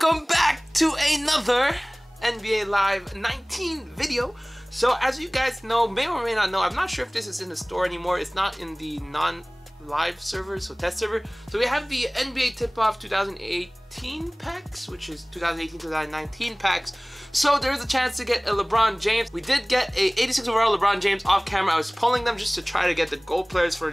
welcome back to another NBA Live 19 video. So as you guys know, may or may not know, I'm not sure if this is in the store anymore. It's not in the non-live server, so test server. So we have the NBA Tip-Off 2018 packs, which is 2018-2019 packs. So there's a chance to get a LeBron James. We did get a 86 overall LeBron James off camera. I was pulling them just to try to get the gold players for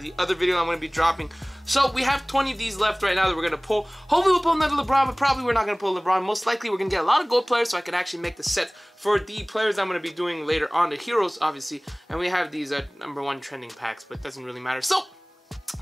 the other video I'm going to be dropping. So we have 20 of these left right now that we're to pull. Hopefully we'll pull another LeBron, but probably we're not to pull LeBron. Most likely we're to get a lot of gold players so I can actually make the set for the players I'm to be doing later on. The heroes, obviously. And we have these uh, number one trending packs, but doesn't really matter. So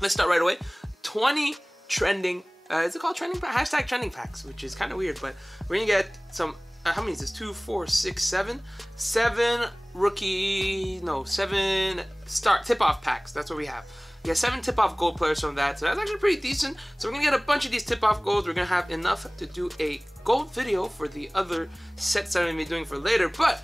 let's start right away. 20 trending, uh, is it called trending? Hashtag trending packs, which is kind of weird, but we're to get some uh, how many is this? Two, four, six, seven, seven rookie, no, seven start tip-off packs. That's what we have. Got seven tip-off gold players from that, so that's actually pretty decent. So we're gonna get a bunch of these tip-off golds. We're gonna have enough to do a gold video for the other sets that I'm gonna be doing for later, but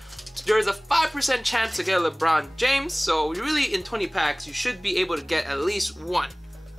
there is a 5% chance to get LeBron James, so really in 20 packs, you should be able to get at least one.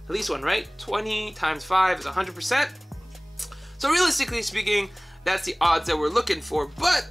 At least one, right? 20 times 5 is 100%. So realistically speaking, that's the odds that we're looking for. But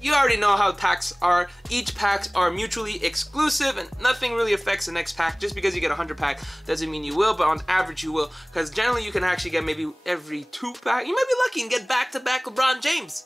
you already know how packs are. Each packs are mutually exclusive and nothing really affects the next pack. Just because you get a 100 pack doesn't mean you will, but on average you will. Because generally you can actually get maybe every two pack. You might be lucky and get back-to-back -back LeBron James.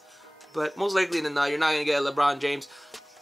But most likely than not, you're not going to get a LeBron James.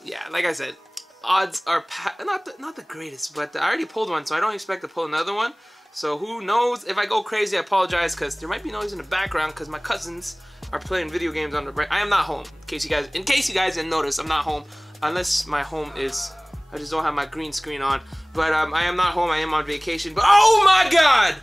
Yeah, like I said, odds are not the, not the greatest, but I already pulled one, so I don't expect to pull another one. So who knows? If I go crazy, I apologize because there might be noise in the background because my cousins are playing video games on the right. I am not home. In case you guys, in case you guys didn't notice, I'm not home unless my home is. I just don't have my green screen on. But um, I am not home. I am on vacation. But oh my God!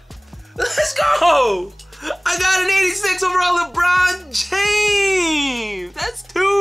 Let's go! I got an 86 overall LeBron James. That's two.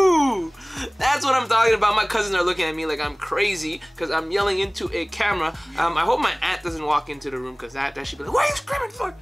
That's what I'm talking about. My cousins are looking at me like I'm crazy because I'm yelling into a camera. Um, I hope my aunt doesn't walk into the room because that, that should be like, what are you screaming for?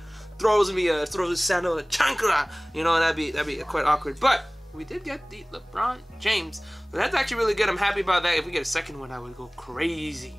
throws me a throws a sandal a chancla, you know, that'd be that'd be quite awkward. But we did get the LeBron James. So that's actually really good. I'm happy about that. If we get a second one, I would go crazy.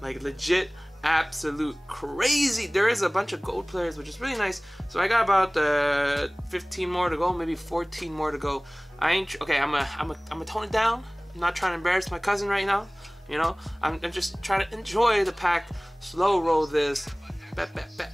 Like legit absolute crazy. There is a bunch of gold players, which is really nice. So I got about uh, 15 more to go, maybe 14 more to go. I ain't okay. I'm a I'm a I'm tone it down. I'm not trying to embarrass my cousin right now. You know, I'm, I'm just trying to enjoy the pack. Slow roll this. Bet, bet, bet.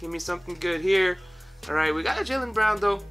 Give me something good here. All right, we got a Jaylen Brown though.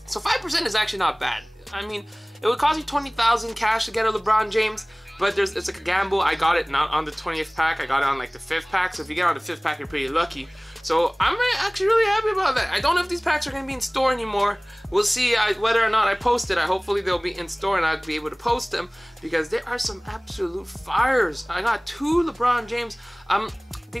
So 5% is actually not bad. I mean, it would cost you 20,000 cash to get a LeBron James, but there's it's like a gamble. I got it not on the 20th pack. I got it on like the 5th pack. So if you get on the 5th pack, you're pretty lucky. So I'm actually really happy about that. I don't know if these packs are going to be in store anymore. We'll see I, whether or not I post it. I hopefully they'll be in store and I'll be able to post them because there are some absolute fires. I got two LeBron James. Um, they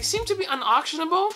seem to be unauctionable.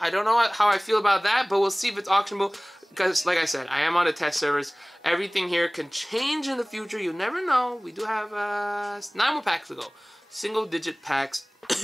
I don't know how I feel about that, but we'll see if it's auctionable. Because, like I said, I am on the test servers. Everything here can change in the future. You never know. We do have uh, nine more packs to go. Single-digit packs.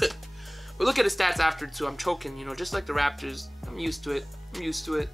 we'll look at the stats after, too. I'm choking, you know, just like the Raptors. I'm used to it. I'm used to it.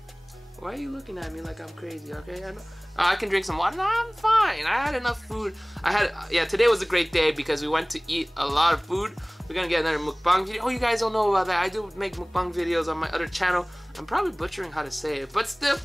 Why are you looking at me like I'm crazy, okay? I know. Uh, I can drink some water. No, I'm fine. I had enough food. I had, yeah, today was a great day because we went to eat a lot of food. We're gonna get another mukbang video. Oh, you guys don't know about that. I do make mukbang videos on my other channel. I'm probably butchering how to say it, but still,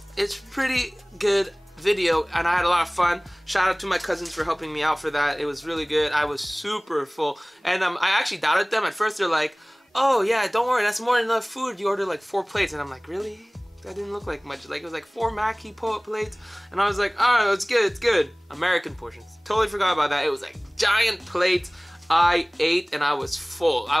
it's pretty good video and I had a lot of fun. Shout out to my cousins for helping me out for that. It was really good. I was super full. And um, I actually doubted them. At first they're like, oh yeah, don't worry, that's more than enough food. You ordered like four plates. And I'm like, really? That didn't look like much. Like it was like four Mackie pull-up plates. And I was like, oh, it's good, it's good. American portions. Totally forgot about that. It was like giant plates. I ate and I was full. I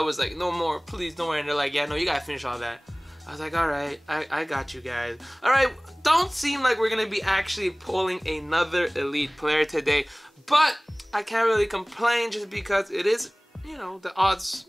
was like, no more, please, don't worry. And they're like, yeah, no, you gotta finish all that. I was like, all right, I, I got you guys. All right, don't seem like we're gonna be actually pulling another elite player today, but I can't really complain just because it is, you know, the odds.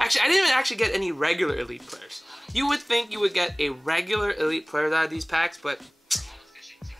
Actually, I didn't actually get any regular elite players. You would think you would get a regular elite player out of these packs, but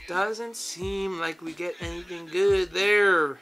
doesn't seem like we get anything good there.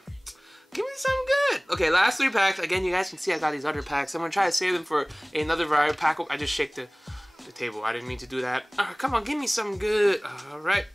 Give me some good. Okay, last three packs. Again, you guys can see I got these other packs. I'm to try to save them for another variety pack. Oh, I just shake the, the table. I didn't mean to do that. Oh, come on, give me some good. All right.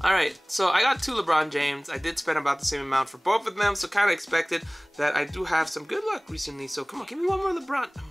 All right, so I got two LeBron James. I did spend about the same amount for both of them, so kind of expected that I do have some good luck recently. So come on, give me one more LeBron. Mm.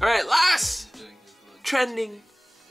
All right, last trending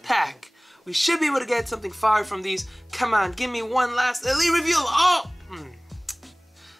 pack. We should be able to get something fire from these. Come on, give me one last elite reveal. Oh, mm.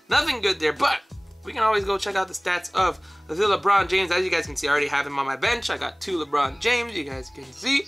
nothing good there, but we can always go check out the stats of the LeBron James. As you guys can see, I already have him on my bench. I got two LeBron James. You guys can see.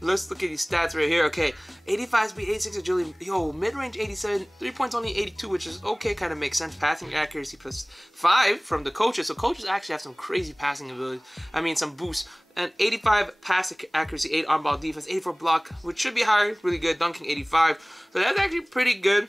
Let's look at these stats right here. Okay, 85 speed, 86 agility. Yo, mid-range 87, three points only 82, which is okay, kind of makes sense. Passing accuracy plus five from the coaches. So coaches actually have some crazy passing ability. I mean, some boosts. And 85 pass accuracy, 8 on ball defense, 84 block, which should be higher. Really good. Dunking 85. So that's actually pretty good.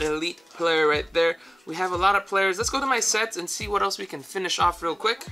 Elite player right there. We have a lot of players. Let's go to my sets and see what else we can finish off real quick.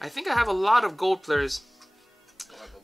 I think I have a lot of gold players.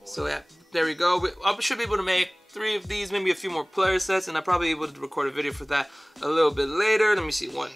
So yeah, there we go. I should be able to make three of these, maybe a few more player sets, and I'll probably be able to record a video for that a little bit later. Let me see, one,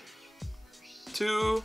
two,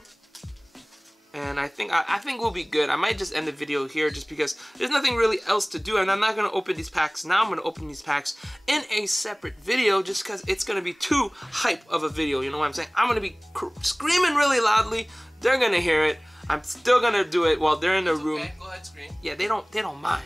and I think I, I, think we'll be good. I might just end the video here just because there's nothing really else to do, and I'm not gonna open these packs now. I'm gonna open these packs in a separate video just because it's gonna be too hype of a video. You know what I'm saying? I'm gonna be screaming really loudly. They're gonna hear it. I'm still gonna do it while they're in the room. Okay, go ahead, scream. Yeah, they don't they don't mind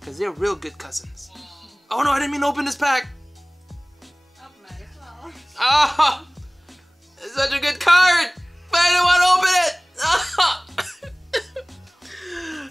because they're real good cousins. Oh no, I didn't mean to open this pack. Ah, oh, it's such a good card, but I didn't want to open it.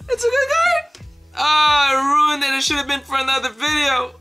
it's a good card. Ah, oh, ruined it. It should have been for another video.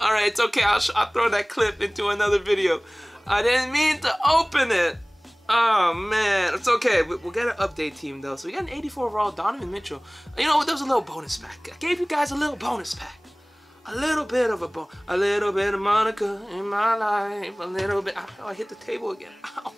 All right, it's okay. I'll, I'll throw that clip into another video. I didn't mean to open it. Oh man, it's okay. We, will get an update team though. So we got an 84 overall Donovan Mitchell. You know what? There was a little bonus pack. I gave you guys a little bonus pack. A little bit of a bon a little bit of Monica in my life. A little bit. Oh, I hit the table again. Ow.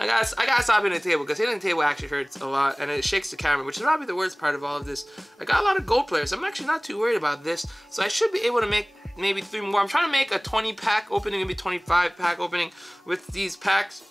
I got I gotta stop hitting the table because hitting the table actually hurts a lot and it shakes the camera, which is probably the worst part of all of this. I got a lot of gold players. I'm actually not too worried about this, so I should be able to make maybe three more. I'm trying to make a 20 pack opening, maybe 25 pack opening with these packs.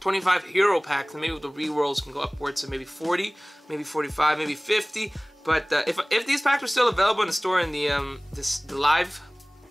25 hero packs, and maybe the rerolls can go upwards to maybe 40, maybe 45, maybe 50. But uh, if, if these packs are still available in the store in the um this the live,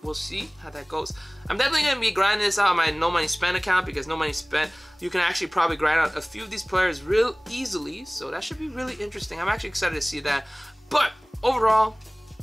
we'll see how that goes. I'm definitely gonna be grinding this out on my no money spent account because no money spent, you can actually probably grind out a few of these players real easily. So that should be really interesting. I'm actually excited to see that. But overall,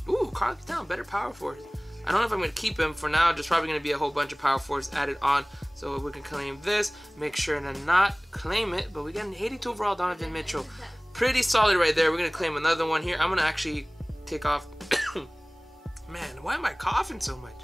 ooh, Karl down better power force. I don't know if I'm going to keep him for now. There's probably going to be a whole bunch of power force added on. So we can claim this. Make sure to not claim it. But we got an 82 overall Donovan Mitchell. Pretty solid right there. We're going to claim another one here. I'm going to actually take off. Man, why am I coughing so much?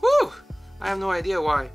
Whew! I have no idea why.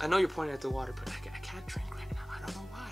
I know you're pointing at the water, but I can't drink right now. I don't know why.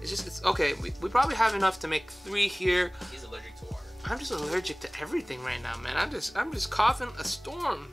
It's just, it's okay. We, we probably have enough to make three here. He's allergic to water. I'm just allergic to everything right now, man. I'm just I'm just coughing a storm.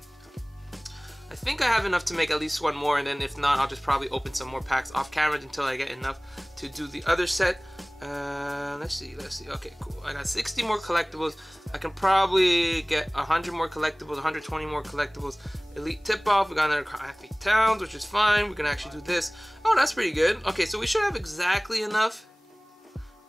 I think I have enough to make at least one more, and then if not, I'll just probably open some more packs off camera until I get enough to do the other set. Uh, let's see, let's see. Okay, cool. I got 60 more collectibles. I can probably get 100 more collectibles, 120 more collectibles. Elite tip-off. We got another athlete towns, which is fine. We can actually do this. Oh, that's pretty good. Okay, so we should have exactly enough.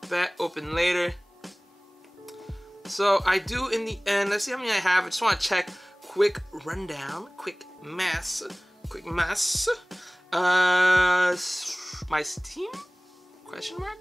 Bet open later. So I do in the end, let's see how many I have. I just want to check quick rundown, quick mass, quick mass. Uh, my Steam? Question mark?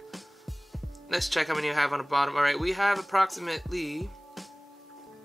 Let's check how many I have on the bottom. All right, we have approximately,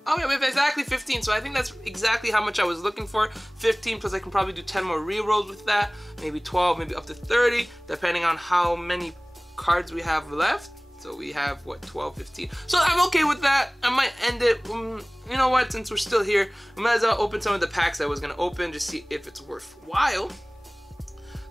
oh yeah, we have exactly 15. So I think that's exactly how much I was looking for. 15 plus I can probably do 10 more rerolls with that. Maybe 12, maybe up to 30, depending on how many cards we have left. So we have, what, 12, 15. So I'm okay with that. I might end it. Um, you know what? Since we're still here, I might as well open some of the packs I was going to open. Just see if it's worthwhile.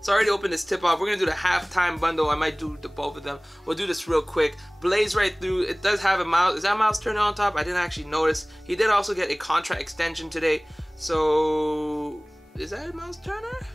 So I already opened this tip off. We're going to do the halftime bundle. I might do the both of them. We'll do this real quick. Blaze right through. It does have a mouse. Is that mouse turned on top? I didn't actually notice. He did also get a contract extension today. So is that mouse turner?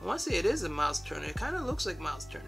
I want to say it is a mouse turner. It kind of looks like mouse turner.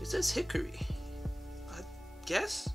It says Hickory I guess?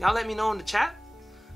Y'all let me know in the chat.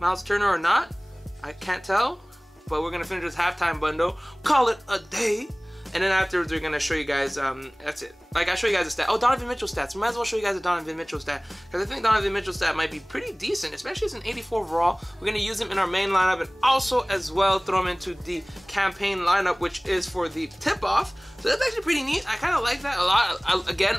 Miles Turner or not. I can't tell. But we're gonna finish this halftime bundle. Call it a day. And then afterwards we're gonna show you guys um that's it. like I show you guys a stat. Oh, Donovan Mitchell stats. Might as well show you guys a Donovan Mitchell stat because I think Donovan Mitchell stat might be pretty decent, especially as an 84 overall. We're gonna use him in our main lineup and also as well throw him into the campaign lineup, which is for the tip-off. So that's actually pretty neat. I kind of like that a lot. I, again,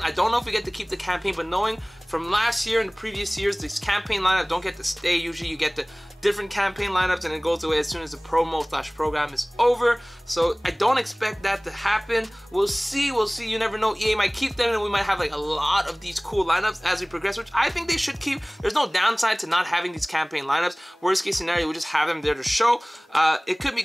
I don't know if we get to keep the campaign, but knowing from last year and the previous years, this campaign lineup don't get to stay. Usually, you get to different campaign lineups and it goes away as soon as the promo slash program is over. So I don't expect that to happen. We'll see, we'll see. You never know. EA might keep them and we might have like a lot of these cool lineups as we progress, which I think they should keep. There's no downside to not having these campaign lineups. Worst case scenario, we just have them there to show. Uh, it could be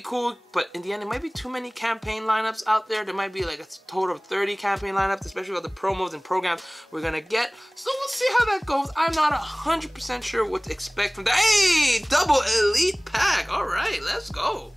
cool, but in the end, it might be too many campaign lineups out there. There might be like a total of 30 campaign lineups, especially with the promos and programs we're gonna get. So we'll see how that goes. I'm not 100% sure what to expect from that. Hey, double Elite Pack. All right, let's go.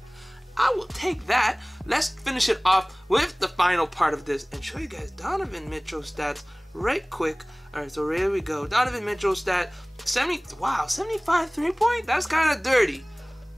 I will take that. Let's finish it off with the final part of this and show you guys Donovan Mitchell stats right quick. All right, so here we go. Donovan Mitchell stat 70. Wow, 75 three point. That's kind of dirty.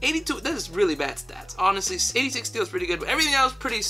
82. That is really bad stats. Honestly, 86 steals pretty good, but everything else pretty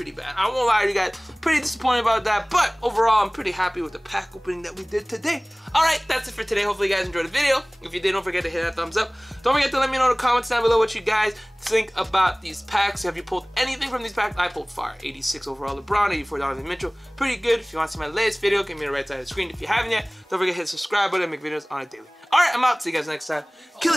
pretty bad. I won't lie to you guys, pretty disappointed about that, but overall, I'm pretty happy with the pack opening that we did today. All right, that's it for today. Hopefully you guys enjoyed the video. If you did, don't forget to hit that thumbs up. Don't forget to let me know in the comments down below what you guys think about these packs. Have you pulled anything from these packs? I pulled far. 86 overall LeBron, 84 Donovan Mitchell. Pretty good. If you want to see my latest video, give me the right side of the screen. If you haven't yet, don't forget to hit the subscribe button and make videos on it daily. All right, I'm out. See you guys next time. Kill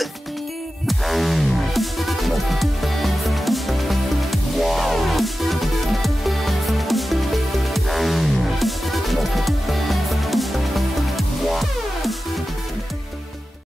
it. Wow.